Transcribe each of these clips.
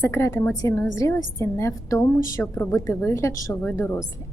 Секрет емоційної зрілості не в тому, щоб робити вигляд, що ви дорослі.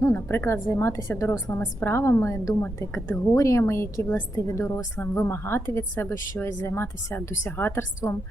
Ну, наприклад, займатися дорослими справами, думати категоріями, які властиві дорослим, вимагати від себе щось, займатися досягаторством,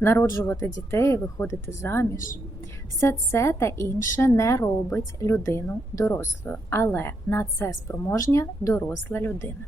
народжувати дітей, виходити заміж. Все це та інше не робить людину дорослою, але на це спроможня доросла людина.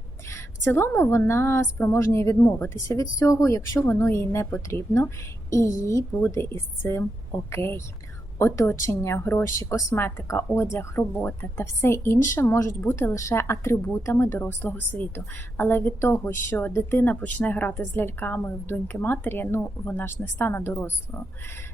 В цілому вона спроможна відмовитися від цього, якщо воно їй не потрібно, і їй буде із цим окей. Оточення, гроші, косметика, одяг, робота та все інше можуть бути лише атрибутами дорослого світу. Але від того, що дитина почне грати з ляльками в доньки матері, ну вона ж не стане дорослою.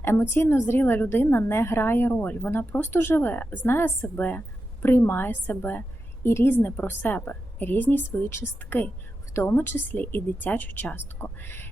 Емоційно зріла людина не грає роль, вона просто живе, знає себе, приймає себе і різне про себе, різні свої частки, в тому числі і дитячу частку.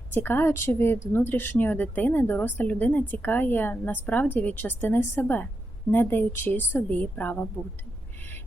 Тікаючи від внутрішньої дитини, доросла людина тікає насправді від частини себе, не даючи собі права бути.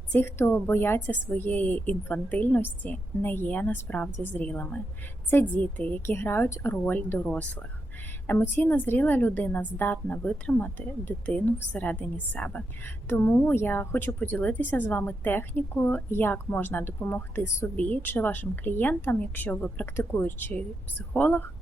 Ті, хто бояться своєї інфантильності, не є насправді зрілими. Це діти, які грають роль дорослих. Емоційно зріла людина здатна витримати дитину всередині себе. Тому я хочу поділитися з вами технікою, як можна допомогти собі чи вашим клієнтам, якщо ви практикуючий психолог,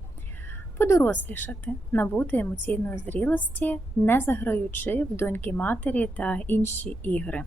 подорослішати, набути емоційної зрілості, не заграючи в доньки матері та інші ігри.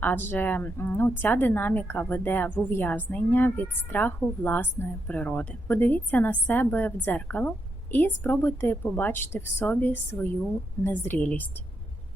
Адже ну, ця динаміка веде в ув'язнення від страху власної природи. Подивіться на себе в дзеркало і спробуйте побачити в собі свою незрілість.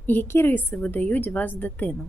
Які риси видають вас дитину,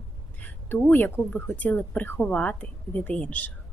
ту, яку б ви хотіли приховати від інших.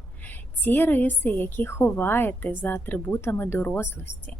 Ці риси, які ховаєте за атрибутами дорослості,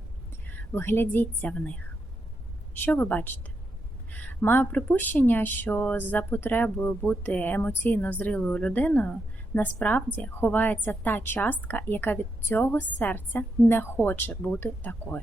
вглядіться в них. Що ви бачите? Маю припущення, що за потребою бути емоційно зрілою людиною насправді ховається та частка, яка від цього серця не хоче бути такою.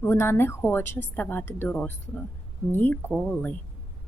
Вона не хоче ставати дорослою ніколи.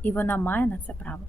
І вона має на це право.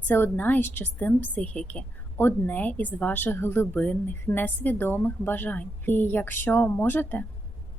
Це одна із частин психіки, одне із ваших глибинних, несвідомих бажань. І якщо можете,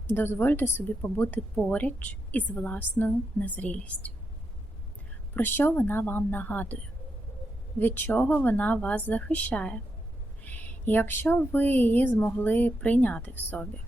дозвольте собі побути поруч із власною незрілістю. Про що вона вам нагадує? Від чого вона вас захищає? Якщо ви її змогли прийняти в собі,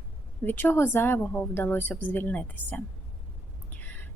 від чого зайвого вдалося б звільнитися?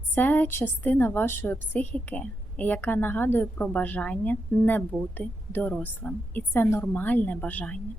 Це частина вашої психіки, яка нагадує про бажання не бути дорослим. І це нормальне бажання.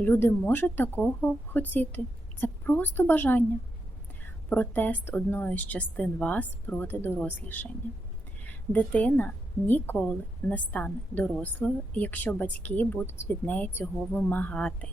Люди можуть такого хотіти. Це просто бажання. Протест одної з частин вас проти дорослішання. Дитина ніколи не стане дорослою, якщо батьки будуть від неї цього вимагати.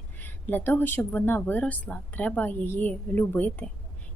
Для того, щоб вона виросла, треба її любити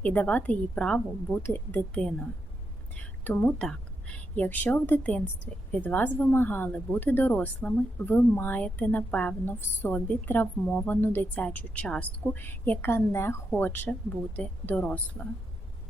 і давати їй право бути дитиною. Тому так, якщо в дитинстві від вас вимагали бути дорослими, ви маєте, напевно, в собі травмовану дитячу частку, яка не хоче бути дорослою.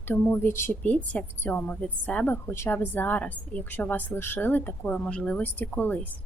Тому відчепіться в цьому від себе хоча б зараз, якщо вас лишили такої можливості колись.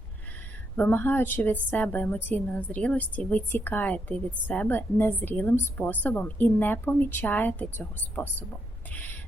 Вимагаючи від себе емоційної зрілості, ви тікаєте від себе незрілим способом і не помічаєте цього способу.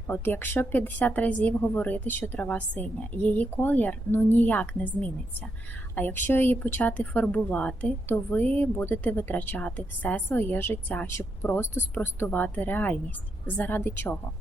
От якщо 50 разів говорити, що трава синя, її колір ну ніяк не зміниться. А якщо її почати фарбувати, то ви будете витрачати все своє життя, щоб просто спростувати реальність. Заради чого?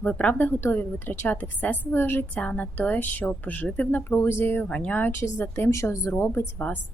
Ви правда готові витрачати все своє життя на те, щоб жити в напрузі, ганяючись за тим, що зробить вас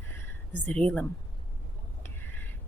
зрілим.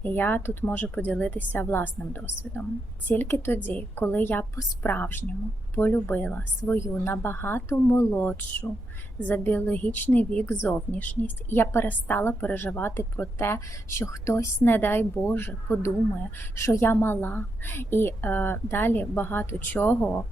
Я тут можу поділитися власним досвідом. Тільки тоді, коли я по-справжньому полюбила свою набагато молодшу за біологічний вік зовнішність, я перестала переживати про те, що хтось, не дай Боже, подумає, що я мала, і е, далі багато чого,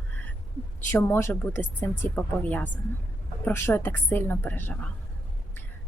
що може бути з цим типу пов'язано, про що я так сильно переживала.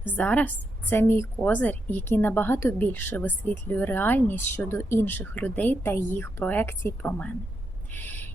Зараз це мій козир, який набагато більше висвітлює реальність щодо інших людей та їх проекцій про мене.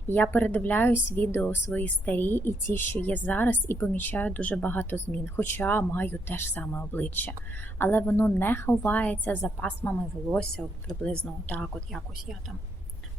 Я передивляюсь відео свої старі і ті, що є зараз, і помічаю дуже багато змін, хоча маю теж саме обличчя. Але воно не ховається за пасмами волосся, приблизно так, от якось я там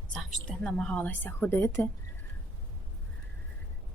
завжди намагалася ходити.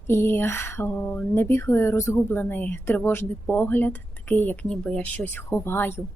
І о, не бігає розгублений тривожний погляд, такий, як ніби я щось ховаю,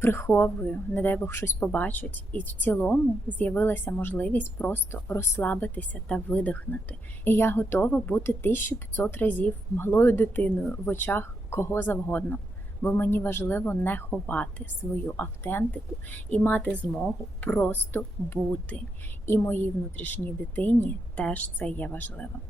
приховую, не дай Бог щось побачить. І в цілому з'явилася можливість просто розслабитися та видихнути. І я готова бути 1500 разів мглою дитиною в очах кого завгодно. Бо мені важливо не ховати свою автентику і мати змогу просто бути. І моїй внутрішній дитині теж це є важливо.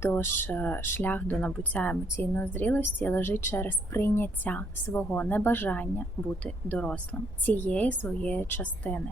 Тож е, шлях до набуття емоційної зрілості лежить через прийняття свого небажання бути дорослим, цієї своєї частини,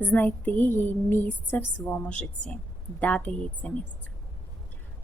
знайти їй місце в своєму житті, дати їй це місце.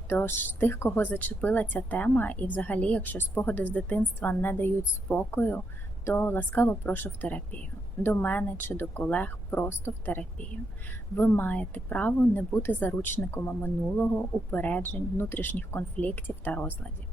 Тож тих, кого зачепила ця тема, і взагалі, якщо спогади з дитинства не дають спокою, то ласкаво прошу в терапію. До мене чи до колег просто в терапію. Ви маєте право не бути заручником минулого, упереджень, внутрішніх конфліктів та розладів.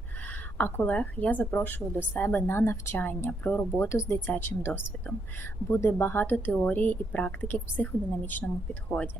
А колег я запрошую до себе на навчання про роботу з дитячим досвідом. Буде багато теорії і практики в психодинамічному підході.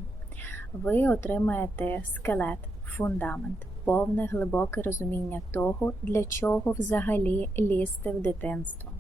Ви отримаєте скелет, фундамент, повне глибоке розуміння того, для чого взагалі лізти в дитинство.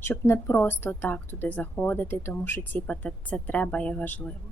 Щоб не просто так туди заходити, тому що ціпати це треба і важливо.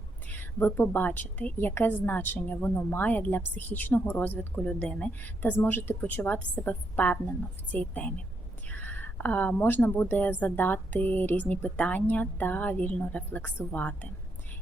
Ви побачите, яке значення воно має для психічного розвитку людини та зможете почувати себе впевнено в цій темі. Можна буде задати різні питання та вільно рефлексувати.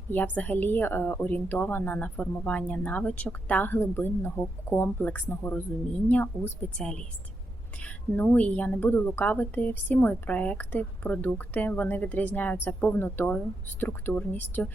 Я взагалі е, орієнтована на формування навичок та глибинного комплексного розуміння у спеціалістів. Ну і я не буду лукавити всі мої проекти, продукти вони відрізняються повнотою, структурністю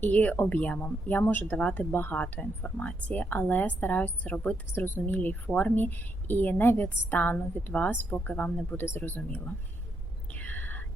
і об'ємом. Я можу давати багато інформації, але стараюся це робити в зрозумілій формі і не відстану від вас, поки вам не буде зрозуміло.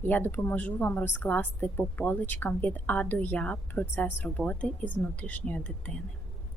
Я допоможу вам розкласти по поличкам від А до Я процес роботи із внутрішньої дитини.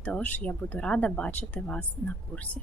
Тож я буду рада бачити вас на курсі.